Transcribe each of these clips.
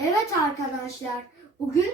Evet arkadaşlar, bugün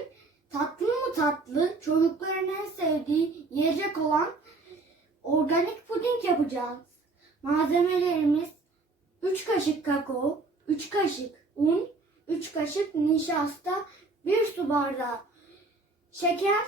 tatlı mı tatlı çocukların en sevdiği yiyecek olan organik puding yapacağız. Malzemelerimiz 3 kaşık kakao, 3 kaşık un, 3 kaşık nişasta, 1 su bardağı şeker,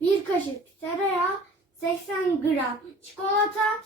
1 kaşık tereyağı, 80 gram çikolata,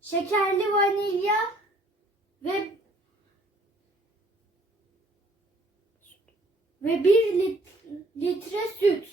şekerli vanilya ve ve 1 lit- litre süt.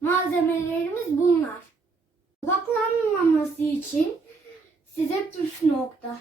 Malzemelerimiz bunlar. Baklanmaması için size püf nokta.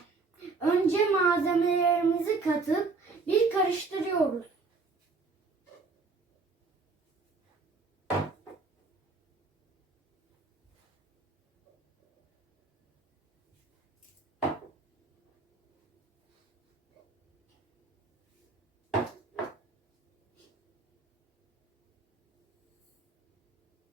Önce malzemelerimizi katıp bir karıştırıyoruz.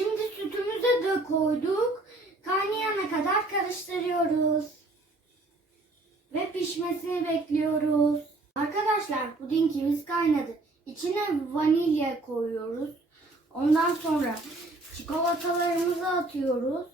Şimdi koyduk. Kaynayana kadar karıştırıyoruz. Ve pişmesini bekliyoruz. Arkadaşlar pudingimiz kaynadı. İçine vanilya koyuyoruz. Ondan sonra çikolatalarımızı atıyoruz.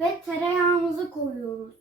Ve tereyağımızı koyuyoruz.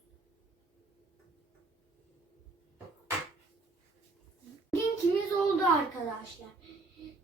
Pudingimiz oldu arkadaşlar.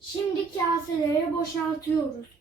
Şimdi kaselere boşaltıyoruz.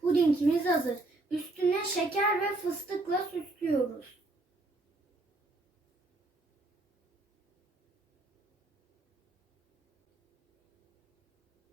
Pudingimiz hazır. Üstüne şeker ve fıstıkla süslüyoruz.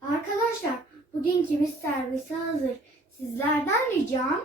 Arkadaşlar pudingimiz servise hazır. Sizlerden ricam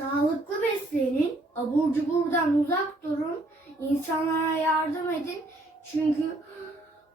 sağlıklı beslenin, abur cuburdan uzak durun, insanlara yardım edin. Çünkü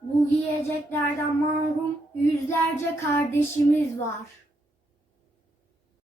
bu yiyeceklerden mahrum yüzlerce kardeşimiz var.